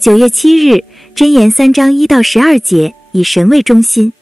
九月七日，箴言三章一到十二节，以神为中心。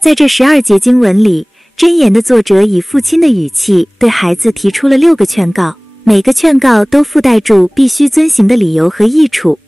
在这十二节经文里，箴言的作者以父亲的语气对孩子提出了六个劝告，每个劝告都附带住必须遵行的理由和益处。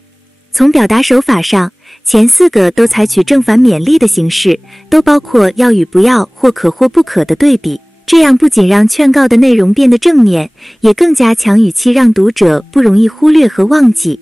从表达手法上，前四个都采取正反勉励的形式，都包括要与不要或可或不可的对比。这样不仅让劝告的内容变得正面，也更加强语气，让读者不容易忽略和忘记。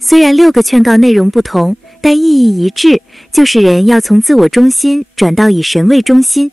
虽然六个劝告内容不同，但意义一致，就是人要从自我中心转到以神为中心。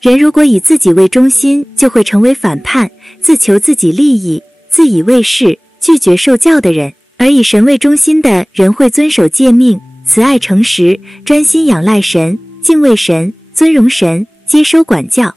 人如果以自己为中心，就会成为反叛、自求自己利益、自以为是、拒绝受教的人；而以神为中心的人会遵守诫命，慈爱诚实，专心仰赖神，敬畏神，尊荣神，接收管教。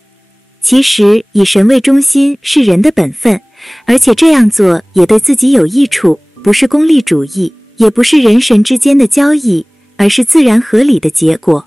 其实以神为中心是人的本分，而且这样做也对自己有益处，不是功利主义，也不是人神之间的交易，而是自然合理的结果。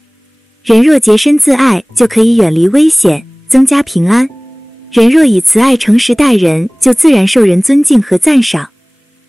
人若洁身自爱，就可以远离危险，增加平安。人若以慈爱诚实待人，就自然受人尊敬和赞赏。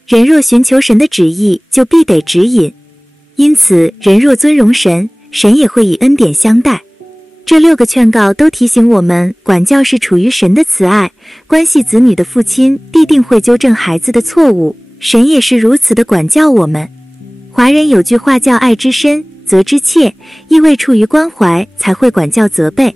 人若寻求神的旨意，就必得指引。因此，人若尊荣神，神也会以恩典相待。这六个劝告都提醒我们，管教是出于神的慈爱，关系子女的父亲必定会纠正孩子的错误，神也是如此的管教我们。华人有句话叫“爱之深，责之切”，意味出于关怀才会管教责备。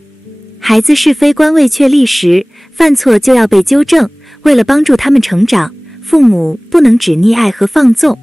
孩子是非观未确立时，犯错就要被纠正。为了帮助他们成长，父母不能只溺爱和放纵。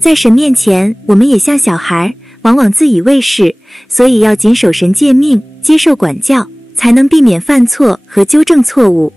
在神面前，我们也像小孩，往往自以为是，所以要谨守神诫命。接受管教，才能避免犯错和纠正错误，